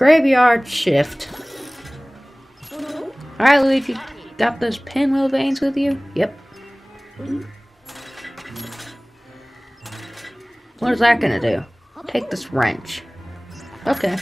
Graveyard shift. Alright, Luigi. Got those pinwheel vanes with you? Yep. What is that gonna do? Take this wrench. Okay.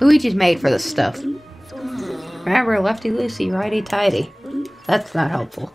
Luigi's made for this stuff. Remember, lefty loosey, righty tighty. That's not helpful.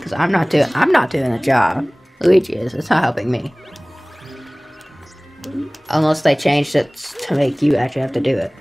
Cause I'm not doing I'm not doing the job. Luigi is. It's not helping me. Unless they changed it to make you actually have to do it.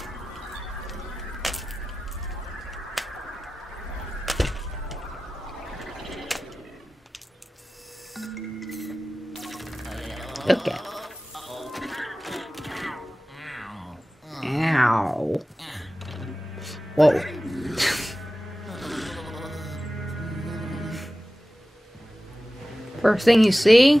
First thing you see?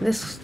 This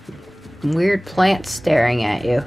weird plant staring at you.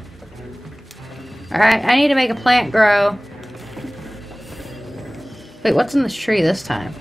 Alright, I need to make a plant grow. Wait, what's in this tree this time?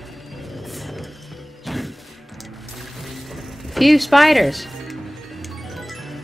Few spiders.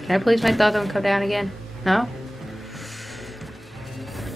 Can I please make the other one come down again? No?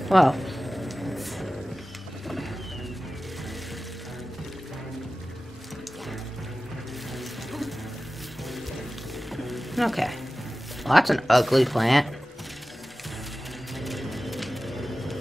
Well. Okay. Well, that's an ugly plant.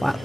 Wow.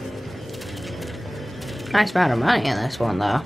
Nice amount of money in this one, though.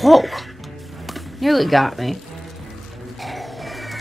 Whoa! Nearly got me.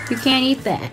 You can't eat that.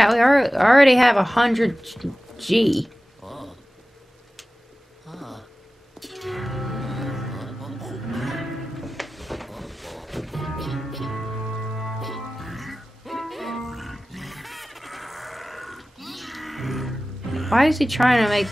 Yeah, we already have a hundred G. Why is he trying to make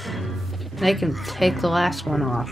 make him take the last one off?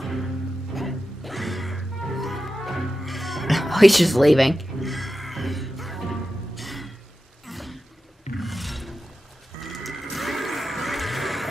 oh, he's just leaving.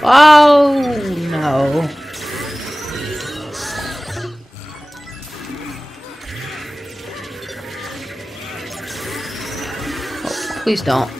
Oh no. Oh, please don't.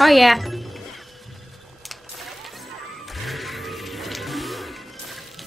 Oh yeah.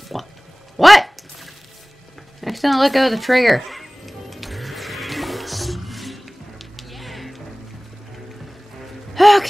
What? What? Accidentally let go of the trigger.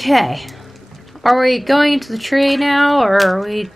Okay. Are we going into the tree now, or are we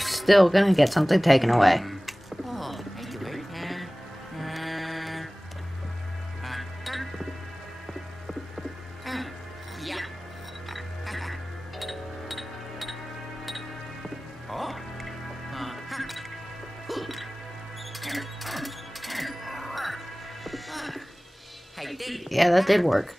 still gonna get something taken away? Yeah, that did work.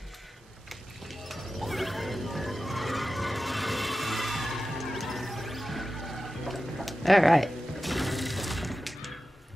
Alright.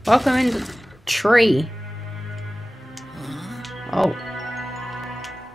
Welcome into the tree. Oh.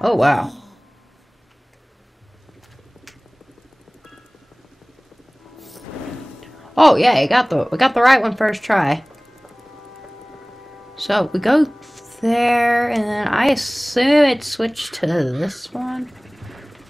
Oh, wow. Oh, yeah, we got the we got the right one first try. So, we go there, and then I assume it switched to this one.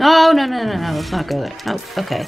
No, no, no, no, no, let's not go there. Oh, okay.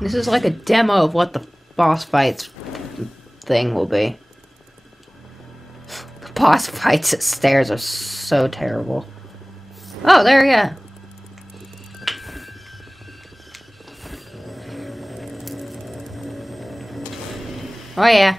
This is like a demo of what the boss fights thing will be. The boss fights at stairs are so terrible. Oh, there we go. Oh yeah.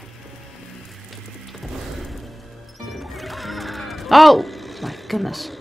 Oh my goodness.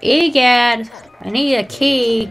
Egad! I need a key.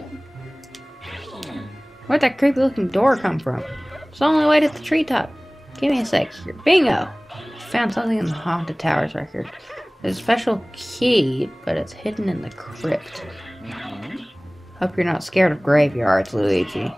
Where'd that creepy looking door come from? It's the only way to the treetop. Give me a sec here. Bingo! Found something in the Haunted Towers record. There's a special key, but it's hidden in the crypt. Hope you're not scared of graveyards, Luigi.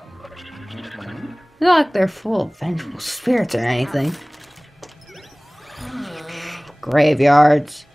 It's not like they're full of vengeful spirits or anything. Graveyards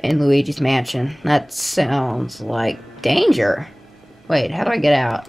in Luigi's mansion. That sounds like danger. Wait, how do I get out?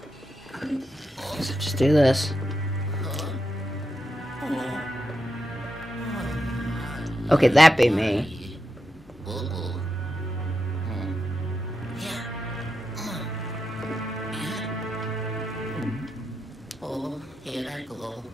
Just do this. Okay, that be me. Oh, here I go.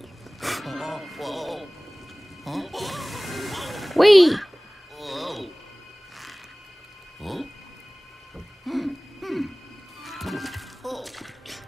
Oh,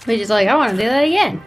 Luigi's like, I want to do that again.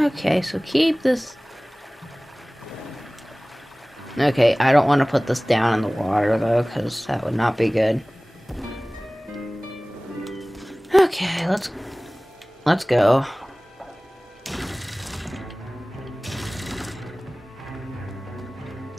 Okay, so keep this. Okay, I don't want to put this down in the water though, because that would not be good. Okay, let's let's go.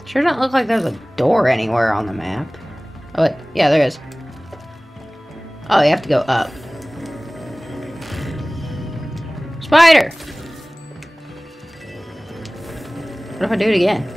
Sure doesn't look like there's a door anywhere on the map. Oh wait, yeah, there is. Oh, you have to go up. Spider! What if I do it again?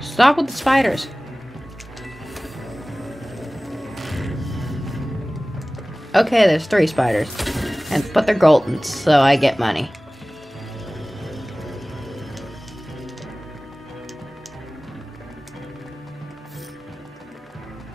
Stop with the spiders. Okay, there's three spiders. And but they're golden, so I get money.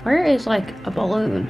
Where is like a balloon?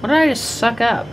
What did I just suck up?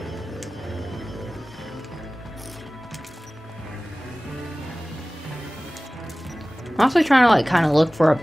I'm also trying to like kind of look for a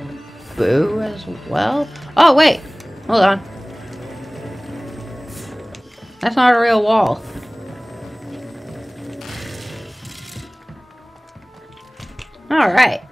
boo as well. Oh wait, hold on. That's not a real wall. All right.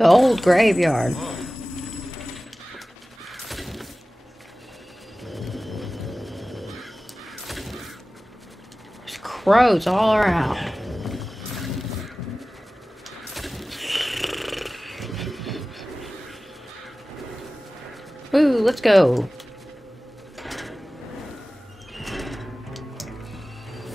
The old graveyard. There's crows all around. Ooh, let's go.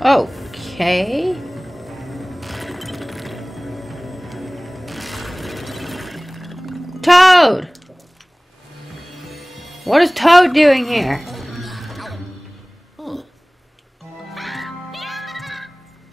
Okay. What is Toad doing here?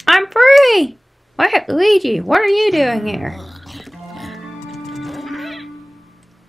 I'm free! What, Luigi, what are you doing here?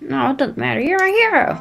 No, it doesn't matter. You're my hero.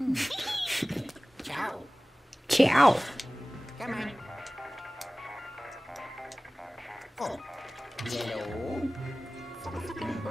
ciao. Ciao.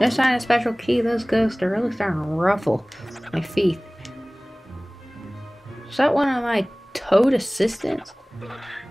No sign of special key. Those ghosts are really starting to ruffle my feet. Is that one of my toad assistants?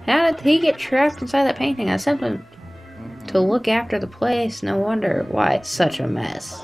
How did he get trapped inside that painting? I sent him to look after the place. No wonder why it's such a mess.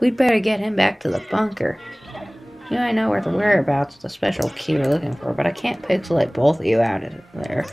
We'd better get him back to the bunker. You know, I know where the whereabouts of the special key we're looking for, but I can't pixelate both of you out of there.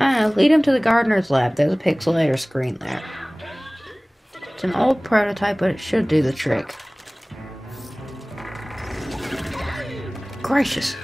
Ah, lead him to the gardener's lab. There's a pixelator screen there. It's an old prototype, but it should do the trick. Gracious.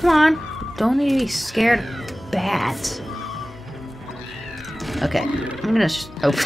Come on. Don't need to be scared of bats. Okay, I'm gonna just open,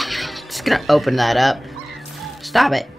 just gonna open that up. Stop it.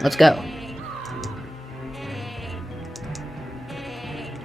Let's go.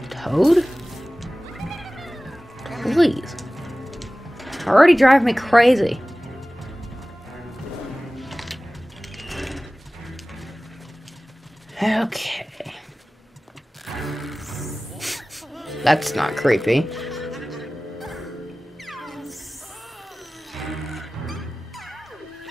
Toad? Please. Already drive me crazy. Okay. That's not creepy.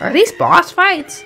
Are these boss fights?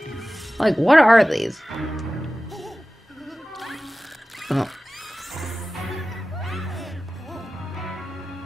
Like, what are these? Oh.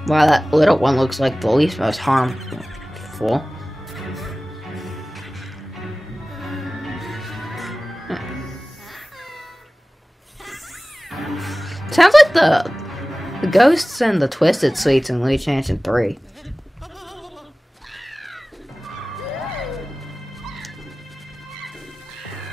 Wow, that little one looks like the least most harmful. Sounds like the the ghosts and the Twisted Suites in Luigi Mansion 3. I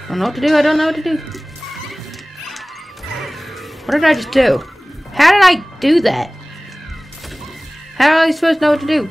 don't know what to do, I don't know what to do. What did I just do? How did I do that? How are I supposed to know what to do?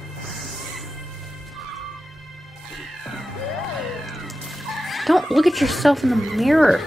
Don't look at yourself in the mirror.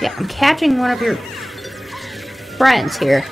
Yeah, I'm catching one of your friends here.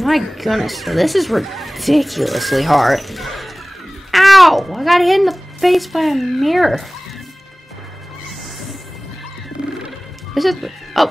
My goodness, this is ridiculously hard. Ow! I got hit in the face by a mirror. This is... Oh,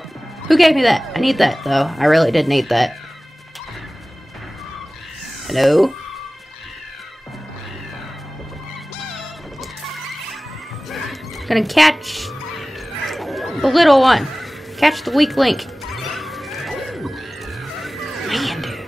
who gave me that? I need that, though. I really did need that. Hello? Gonna catch the little one. Catch the weak link. Man, dude.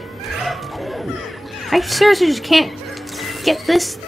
I seriously just can't get this.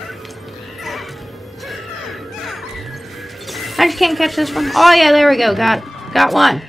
I just can't catch this one. Oh yeah, there we go. Got got one.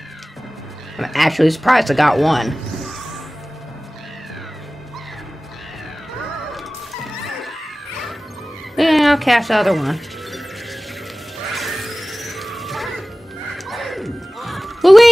I'm actually surprised I got one. Yeah, I'll catch the other one.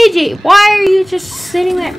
Luigi, why are you just sitting there?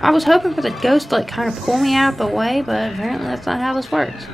I was hoping for the ghost to like kind of pull me out the way, but apparently that's not how this works.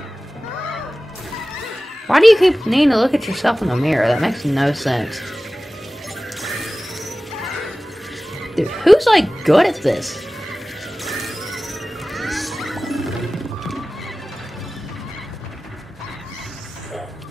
Why do you keep needing to look at yourself in the mirror? That makes no sense. Dude, who's like good at this?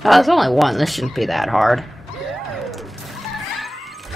Oh, there's only one. This shouldn't be that hard.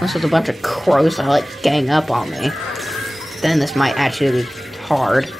Unless there's a bunch of crows that like gang up on me. Then this might actually be hard.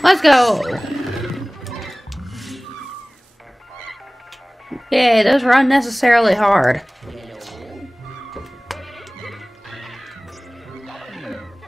Let's go! Yay, those were unnecessarily hard.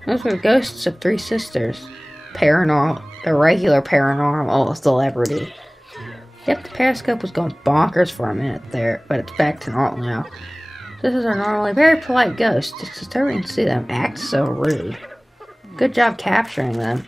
Those were ghosts of three sisters. Paranormal, a regular paranormal celebrity. Yep, the periscope was going bonkers for a minute there, but it's back to normal now. This is our normally very polite ghost. It's disturbing to see them act so rude. Good job capturing them.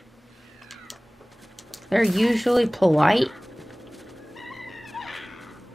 They're usually polite.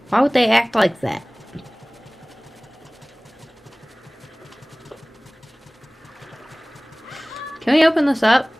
Why would they act like that? Can we open this up?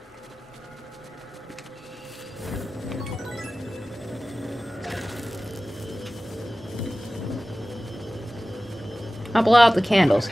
I'll blow out the candles.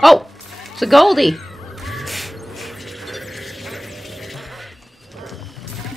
Oh! It's a Goldie!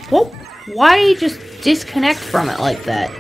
Well, why just disconnect from it like that?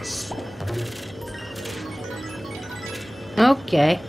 Okay.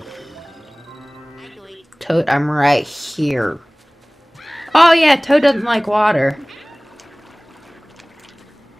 Toad, I'm right here. Oh yeah, Toad doesn't like water.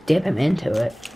Dip him into it.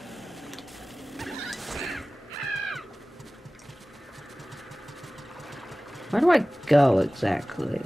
Where do I go exactly?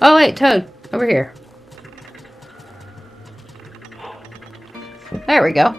Oh wait, Toad, over here. There we go.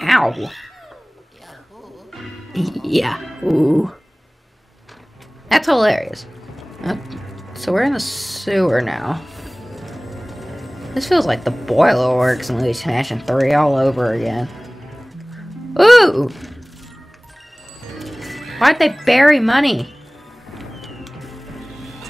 Ow. Yeah. Ooh. That's hilarious. Uh, so we're in the sewer now. This feels like the Boiler Works Luigi Mansion 3 all over again. Ooh! Why'd they bury money?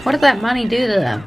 What did that money do to them?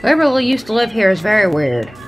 Whoever used to live here is very weird.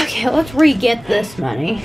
Okay, let's re-get this money.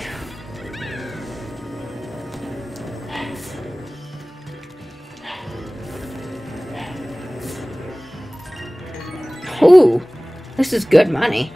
This is good money.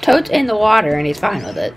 Toad's in the water and he's fine with it.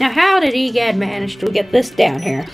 Now how did Egad manage to get this down here?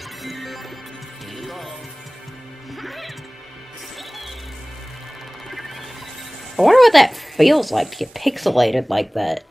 Feels like to get pixelated like that.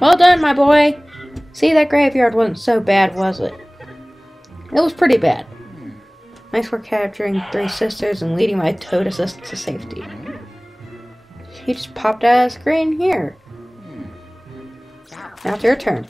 Well done, my boy. See, that graveyard wasn't so bad, was it? It was pretty bad. Nice work capturing three sisters and leading my toad assistant to safety. He just popped out of the screen here. Now it's your turn.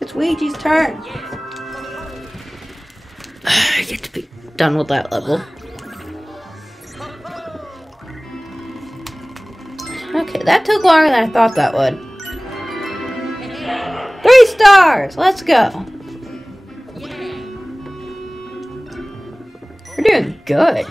It's Ouija's turn. I get to be done with that level. Okay, that took longer than I thought that would. Three stars! Let's go. We're doing good.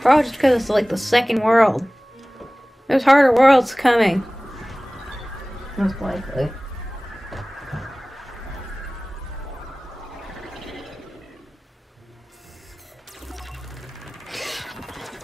Probably just because it's like the second world. There's harder worlds coming. Most likely.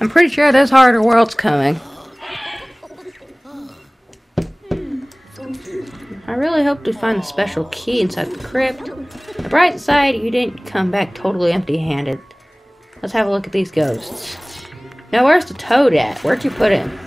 I'm pretty sure there's harder worlds coming. I really hope to find the special key inside the crypt. The bright side, you didn't come back totally empty-handed. Let's have a look at these ghosts. Now, where's the toad at? Where'd you put him?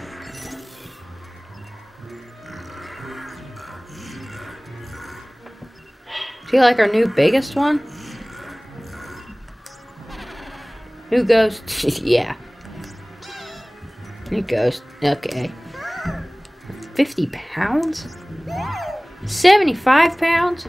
Is he like our new biggest one? New ghost? yeah. New ghost. Okay. 50 pounds? 75 pounds?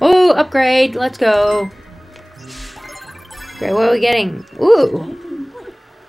Oh, upgrade. Let's go. Okay, what are we getting? Ooh.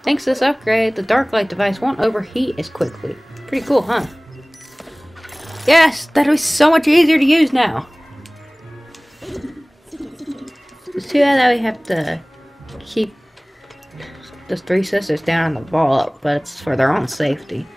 Thanks to this upgrade, the dark light device won't overheat as quickly. Pretty cool, huh? Yes, that'll be so much easier to use now. Too that we have to keep the three sisters down in the vault, but it's for their own safety.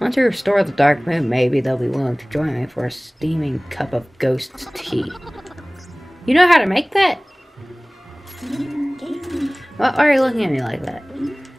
Once we restore the Dark Moon, maybe they'll be willing to join me for a steaming cup of ghost tea. You know how to make that? Why are you looking at me like that?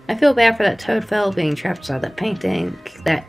I feel bad for that toad fellow being trapped inside the painting. That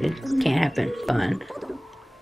it can't have been fun.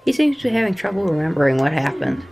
He seems to be having trouble remembering what happened.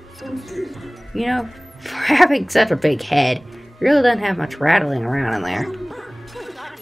You know, for having such a big head, he really doesn't have much rattling around in there.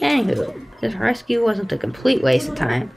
Anywho, his rescue wasn't a complete waste of time.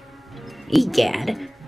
Egad.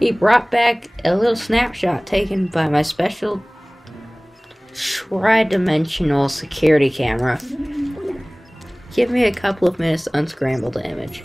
He brought back a little snapshot taken by my special tri-dimensional security camera. Give me a couple of minutes to unscramble the image.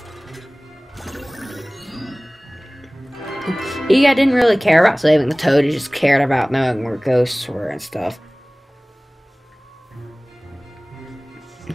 Egad didn't really care about saving the toad, he just cared about knowing where ghosts were and stuff.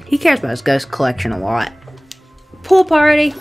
He cares about his ghost collection a lot. Pool party!